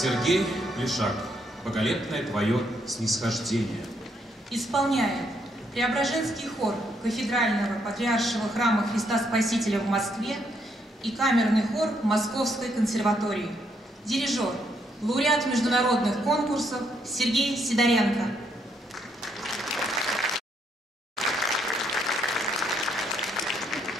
Сергей Лешак, Боголепное твое снисхождение. Исполняет Преображенский хор Кафедрального Патриаршего храма Христа Спасителя в Москве и камерный хор Московской консерватории. Дирижер, лауреат международных конкурсов Сергей Сидоренко.